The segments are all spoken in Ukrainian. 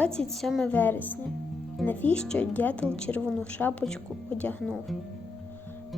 27 вересня. Навіщо дятел червону шапочку одягнув?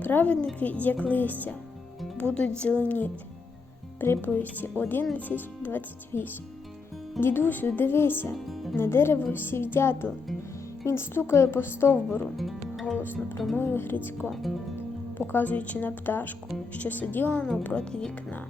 Праведники, як листя, будуть зеленіти. Приповісті 11.28. Дідусю, дивися, на дерево сів дятел. Він стукає по стовбуру, голосно промовив Грицько, показуючи на пташку, що сиділа навпроти вікна.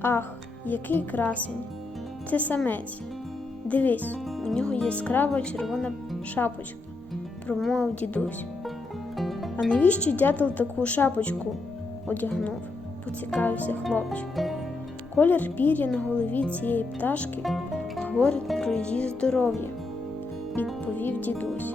Ах, який красень! Це самець. Дивись, у нього яскрава червона шапочка, промовив дідусь. А навіщо дятел таку шапочку одягнув? поцікавився хлопчик. Колір пір'я на голові цієї пташки говорить про її здоров'я, відповів дідусь.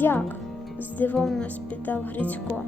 Як? здивовано спитав Грицько.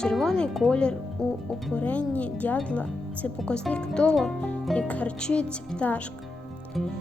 Червоний колір у опоренні дятла це показник того, як харчується пташка.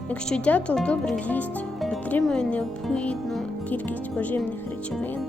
Якщо дятел добре їсть, отримує необхідну кількість поживних речовин,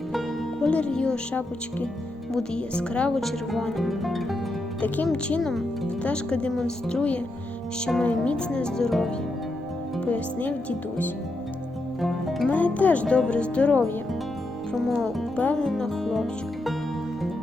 колір його шапочки буде яскраво червоним. Таким чином, пташка демонструє, що має міцне здоров'я, пояснив дідусь. У мене теж добре здоров'я, промовив упевнено хлопчик.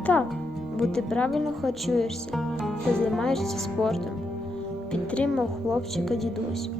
Так, бо ти правильно харчуєшся та займаєшся спортом, підтримав хлопчика дідусь.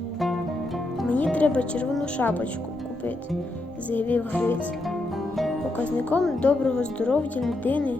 Мені треба червону шапочку купити, заявив Гриць. Показником доброго здоров'я людини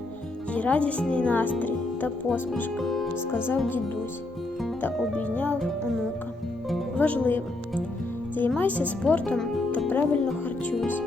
є радісний настрій та посмішка, сказав дідусь та обійняв онука. Важливо. Займайся спортом та правильно харчуйся.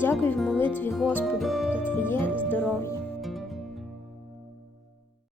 Дякуй в молитві Господу.